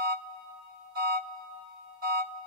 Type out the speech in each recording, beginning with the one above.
Thank you.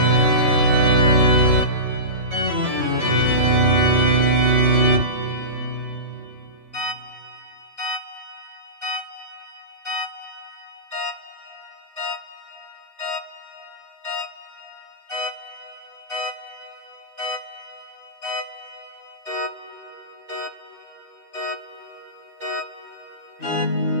Música